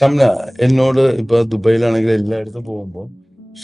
ഷംന എന്നോട് ഇപ്പൊ ദുബൈയിലാണെങ്കിൽ എല്ലായിടത്തും പോകുമ്പോൾ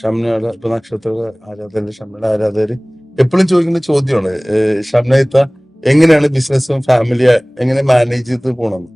ഷംനയുടെ ഇപ്പൊ നക്ഷത്ര ആരാധകര് ഷംനയുടെ ആരാധകര് എപ്പോഴും ചോദിക്കുന്ന ചോദ്യമാണ് ഏഹ് ഷംന ഇത്ത എങ്ങനെയാണ് ബിസിനസ്സും ഫാമിലി എങ്ങനെ മാനേജ് ചെയ്ത് പോകണമെന്ന്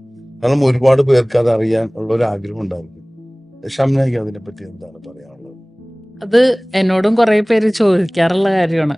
കാരണം ഒരുപാട് പേർക്ക് അത് അറിയാൻ ഉള്ള ഒരു ആഗ്രഹം ഉണ്ടാവും ഷംനയ്ക്ക് അതിനെ പറ്റി എന്താണ് പറയാനുള്ളത്? അത് എന്നോടും കുറെ പേര് ചോദിക്കാറുള്ള കാര്യമാണ്.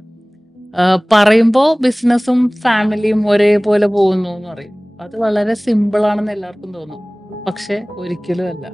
പറയുമ്പോ ബിസിനസ്സും ഫാമിലിയും ഒരേപോലെ പോകുന്നു എന്ന് പറയും. അത് വളരെ സിമ്പിൾ ആണെന്ന് എല്ലാവർക്കും തോന്നും. പക്ഷെ ഒരിക്കലും അല്ല.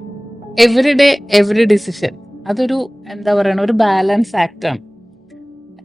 എവറി ഡേ എവറി ഡിസിഷൻ അതൊരു എന്താ പറയണ ഒരു ബാലൻസ് ആക്ട് ആണ്.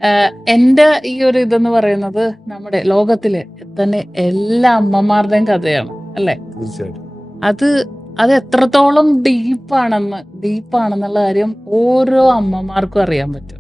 ആഹ് എന്റെ ഈ ഒരു ഇതെന്ന് പറയുന്നത് നമ്മുടെ ലോകത്തിലെ തന്നെ എല്ലാ അമ്മമാരുടെയും കഥയാണ് അല്ലേ? അത് അത് എത്രത്തോളം ഡീപ്പാണെന്ന് ഡീപ്പാണെന്നുള്ള കാര്യം ഓരോ അമ്മമാർക്കും അറിയാൻ പറ്റും.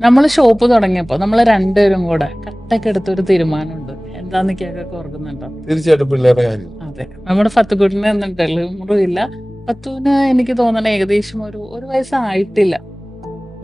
നമ്മൾ ഷോപ്പ് തുടങ്ങിയപ്പോൾ നമ്മൾ രണ്ടുപേരും കൂടെ കട്ടക്കെടുത്തൊരു തീരുമാനമുണ്ട്. എന്താന്ന് കേക്കൊക്കെ ഓർക്കുന്നുണ്ടോ തീർച്ചയായിട്ടും പിള്ളേരുടെ കാര്യം. അതെ. നമ്മുടെ ഒന്നും എന്നിട്ടല്ല? മുറിവില്ല. ഫത്തുവിന് എനിക്ക് തോന്നണ ഏകദേശം ഒരു ഒരു വയസ്സായിട്ടില്ല.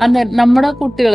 അന്ന് നമ്മുടെ കുട്ടികൾ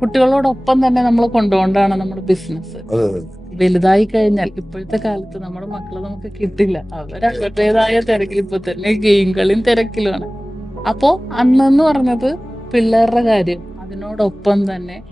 കുട്ടികളോടൊപ്പം തന്നെ നമ്മൾ കൊണ്ടുപോകേണ്ടതാണ് നമ്മുടെ ബിസിനസ് വലുതായി കഴിഞ്ഞാൽ ഇപ്പോഴത്തെ കാലത്ത് നമ്മുടെ മക്കളെ നമുക്ക് കിട്ടില്ല. അവർ അവരുടേതായ തിരക്കിൽ ഇപ്പൊ തന്നെ ഗെയിം കളിയും തിരക്കിലുമാണ്. അപ്പോ അന്നെന്ന് പറഞ്ഞത് പിള്ളേരുടെ കാര്യം. അതിനോടൊപ്പം തന്നെ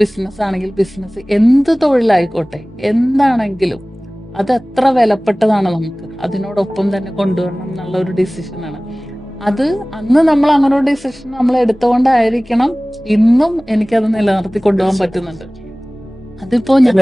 ബിസിനസ് ആണെങ്കിൽ ബിസിനസ് എന്ത് തൊഴിലായിക്കോട്ടെ എന്താണെങ്കിലും അത് എത്ര വിലപ്പെട്ടതാണ് നമുക്ക്. അതിനോടൊപ്പം തന്നെ കൊണ്ടുവരണം എന്നുള്ള ഒരു ഡിസിഷനാണ് അത് അന്ന് നമ്മൾ അങ്ങനെ ഒരു ഡിസിഷൻ നമ്മൾ എടുത്തുകൊണ്ടായിരിക്കണം ഇന്നും എനിക്കത് നിലനിർത്തി കൊണ്ടുപോകാൻ പറ്റുന്നുണ്ട്. അതിപ്പോ ഞാൻ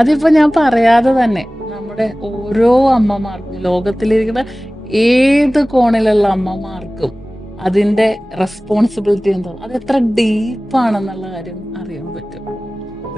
അതിപ്പോ ഞാൻ പറയാതെ തന്നെ നമ്മുടെ ഓരോ അമ്മമാർക്കും ലോകത്തിലിരിക്കുന്ന ഏത് കോണിലുള്ള അമ്മമാർക്കും അതിന്റെ റെസ്പോൺസിബിലിറ്റി എന്താ അത് എത്ര ഡീപ്പാണെന്നുള്ള കാര്യം അറിയാൻ പറ്റും.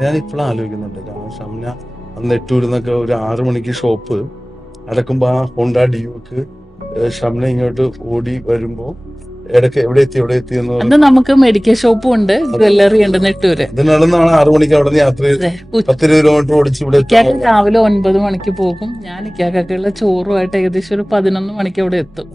ഞാൻ ഇപ്പോഴും ആലോചിക്കുന്നുണ്ട്. കാരണം അന്ന് എട്ടൂരിന്നൊക്കെ ഒരു ആറു മണിക്ക് ഷോപ്പ് അടക്കുമ്പോ ആ ഹോണ്ട ഡിയോക്ക് ഷംന ഇങ്ങോട്ട് ഓടി വരുമ്പോ ഇടയ്ക്ക് എവിടെ എത്തി എവിടെ എത്തി എന്ന് നമുക്ക് മെഡിക്കൽ ഷോപ്പും ഉണ്ട് ജ്വല്ലറി ഉണ്ട് നെട്ടൂര് ഇതിനടന്നാണ് ആറു മണിക്ക് അവിടെ യാത്ര ചെയ്ത് അതെ കിലോമീറ്റർ ഓടിച്ച് ഇവിടെ. രാവിലെ ഒൻപത് മണിക്ക് പോകും ഞാൻ ഇക്കാക്കുള്ള ചോറുമായിട്ട് ഏകദേശം ഒരു പതിനൊന്ന് മണിക്ക് അവിടെ എത്തും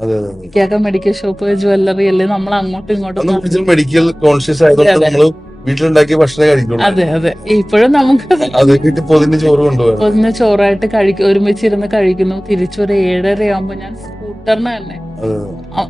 ഇക്കാക്ക മെഡിക്കൽ ഷോപ്പ് ജ്വല്ലറി അല്ലേ നമ്മൾ അങ്ങോട്ടും ഇങ്ങോട്ടും മെഡിക്കൽ കോൺഷ്യസ് ആയതുകൊണ്ട്. നമ്മൾ വീട്ടിലുണ്ടാക്കിയ ഭക്ഷണം കഴിക്കുള്ളൂ. അതെ അതെ. ഇപ്പോഴും നമുക്ക് അത് വീട്ടിൽ പൊതിന് ചോറ് കൊണ്ടുപോകാം ചോറായിട്ട് കഴിക്കും ഒരുമിച്ചിരുന്ന് കഴിക്കുന്നു. തിരിച്ചു ഒരു ഏഴര ആകുമ്പോ ഞാൻ സ്കൂട്ടറിന് തന്നെ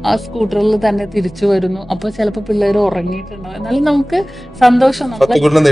ആ- സ്കൂട്ടറിൽ തന്നെ തിരിച്ചു വരുന്നു. അപ്പൊ ചിലപ്പോ പിള്ളേർ ഉറങ്ങിയിട്ടുണ്ടാവും. എന്നാലും നമുക്ക് സന്തോഷം. അങ്ങോട്ടും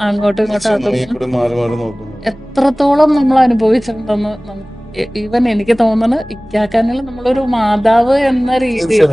അങ്ങോട്ടും ഇങ്ങോട്ടും എത്രത്തോളം നമ്മൾ അനുഭവിച്ചിട്ടുണ്ടെന്ന് ഈവൻ എനിക്ക് തോന്നുന്നത് ഇക്കാക്കാനുള്ള നമ്മളൊരു മാതാവ് എന്ന രീതിയിൽ.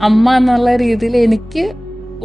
അമ്മ എന്നുള്ള രീതിയിൽ എനിക്ക്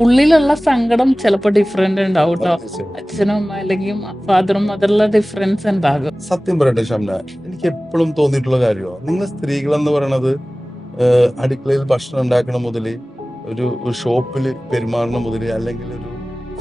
ഉള്ളിലുള്ള സങ്കടം ചിലപ്പോ ഡിഫറെന്റ് ഉണ്ടാവും കേട്ടോ അച്ഛനും അമ്മ അല്ലെങ്കിൽ ഫാദറും മദറുള്ള ഡിഫറൻസ് ഉണ്ടാകും. സത്യം പറയട്ടെ ഷംന എനിക്ക് എപ്പോഴും തോന്നിയിട്ടുള്ള കാര്യമാണ് നിങ്ങൾ സ്ത്രീകൾ എന്ന് പറയണത് അടുക്കളയിൽ ഭക്ഷണം ഉണ്ടാക്കണ മുതൽ ഒരു ഷോപ്പിൽ പെരുമാറണ മുതൽ അല്ലെങ്കിൽ ഒരു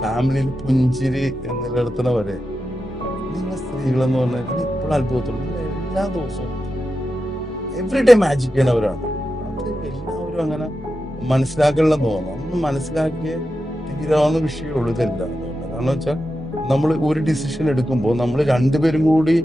ഫാമിലിയിൽ പുഞ്ചിരി നിലനിർത്തണ വരെ നിങ്ങൾ സ്ത്രീകൾ എന്ന് പറഞ്ഞാൽ ഇപ്പോഴും നിങ്ങൾ എല്ലാ ദിവസവും എവറി ഡേ മാജിക് ചെയ്യണവരാണ്. അത് എല്ലാവരും അങ്ങനെ മനസ്സിലാക്കണമെന്ന് തോന്നുന്നു ഒന്ന് മനസ്സിലാക്കിയ തീരാവുന്ന വിഷയമുള്ളൂ ഇതെല്ലാം കാരണം വെച്ചാൽ നമ്മൾ ഒരു ഡിസിഷൻ എടുക്കുമ്പോൾ നമ്മൾ രണ്ടുപേരും കൂടി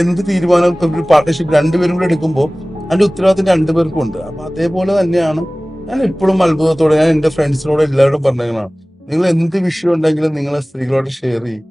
എന്ത് തീരുമാനം ഒരു പാർട്ട്ണർഷിപ്പ് രണ്ടുപേരും കൂടി എടുക്കുമ്പോൾ അതിന്റെ ഉത്തരവാദിത്തം രണ്ടുപേർക്കും ഉണ്ട്. അപ്പൊ അതേപോലെ തന്നെയാണ് ഞാൻ എപ്പോഴും അത്ഭുതത്തോടെ ഞാൻ എന്റെ ഫ്രണ്ട്സിനോട് എല്ലാവരോടും പറഞ്ഞതാണ്. നിങ്ങൾ എന്ത് വിഷയം ഉണ്ടെങ്കിലും നിങ്ങളെ സ്ത്രീകളോട് ഷെയർ ചെയ്യും.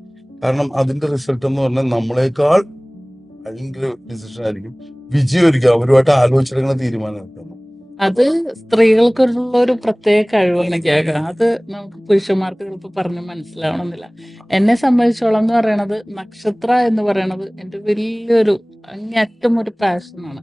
കാരണം അതിന്റെ റിസൾട്ട് എന്ന് പറഞ്ഞാൽ നമ്മളെക്കാൾ ഭയങ്കര ഡിസിഷൻ ആയിരിക്കും. വിജയമായിരിക്കും അവരുമായിട്ട് ആലോചിച്ചെടുക്കുന്ന തീരുമാനം എടുക്കണം അത് സ്ത്രീകൾക്കുള്ള ഒരു പ്രത്യേക കഴിവാണ് കേൾക്ക അത് നമുക്ക് പുരുഷന്മാർക്ക് ചിലപ്പോൾ പറഞ്ഞ് മനസ്സിലാവണമെന്നില്ല. എന്നെ സംബന്ധിച്ചോളം എന്ന് പറയണത് നക്ഷത്ര എന്ന് പറയണത് എന്റെ വലിയൊരു അങ്ങേറ്റം ഒരു പാഷനാണ്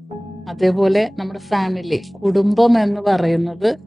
അതേപോലെ നമ്മുടെ ഫാമിലി കുടുംബം എന്ന് പറയുന്നത്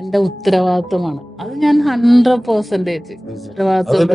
എന്റെ ഉത്തരവാദിത്വമാണ്. അത് ഞാൻ ഹൺഡ്രഡ് പേഴ്സന്റേജ് ഉത്തരവാദിത്വം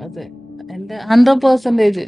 അതെ. എന്റെ ഹൺഡ്രഡ് പേഴ്സന്റേജ്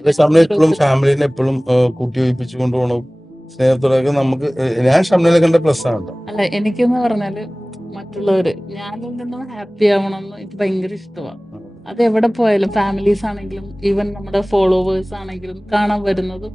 ഫാമിലിനെ എപ്പോഴും കൂട്ടി കൊണ്ടുപോകണം സ്നേഹത്തോടെയൊക്കെ നമുക്ക് ഞാൻ ഷംനയിലെ കണ്ട പ്ലസ് ആണ് അല്ല എനിക്കെന്ന് പറഞ്ഞാൽ മറ്റുള്ളവര് ഞാനിൽ നിന്നും ഹാപ്പി ആവണമെന്ന് എനിക്ക് ഭയങ്കര ഇഷ്ടമാണ് അത് എവിടെ പോയാലും ഫാമിലീസ് ആണെങ്കിലും ഈവൻ നമ്മുടെ ഫോളോവേഴ്സ് ആണെങ്കിലും കാണാൻ വരുന്നതും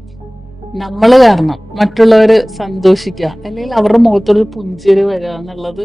നമ്മൾ കാരണം. മറ്റുള്ളവര് സന്തോഷിക്ക. അല്ലെങ്കിൽ അവരുടെ മുഖത്തൊരു പുഞ്ചിരി വരിക എന്നുള്ളത്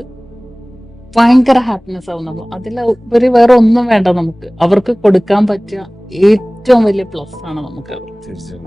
ഭയങ്കര ഹാപ്പിനെസ് ആവും നമ്മൾ അതിലുപരി വേറെ ഒന്നും വേണ്ട നമുക്ക്. അവർക്ക് കൊടുക്കാൻ പറ്റിയ ഏറ്റവും വലിയ പ്ലസ് ആണ് നമുക്ക്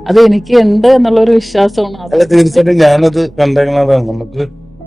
അത് എനിക്ക് ഉണ്ട് എന്നുള്ള ഒരു വിശ്വാസമാണ് തീർച്ചയായിട്ടും ഞാനത് കണ്ടേക്കണതാണ്. നമുക്ക്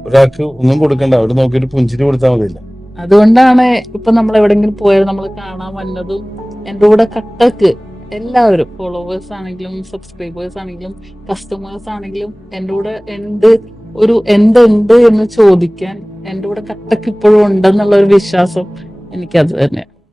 ഒരാൾക്ക് ഒന്നും കൊടുക്കണ്ട. അവിടെ നോക്കിയിട്ട് പുഞ്ചിരി കൊടുത്താൽ മതിയില്ല? അതുകൊണ്ടാണ് ഇപ്പൊ നമ്മൾ എവിടെങ്കിലും പോയാൽ നമ്മൾ കാണാൻ വന്നതും എന്റെ കൂടെ കട്ടക്ക് എല്ലാവരും ഫോളോവേഴ്സ് ആണെങ്കിലും സബ്സ്ക്രൈബേഴ്സ് ആണെങ്കിലും കസ്റ്റമേഴ്സ് ആണെങ്കിലും എന്റെ കൂടെ എന്ത് ഒരു എന്തുണ്ട് എന്ന് ചോദിക്കാൻ എന്റെ കൂടെ കട്ടക്ക് ഇപ്പോഴും ഉണ്ടെന്നുള്ള ഒരു വിശ്വാസം എനിക്കത് തന്നെ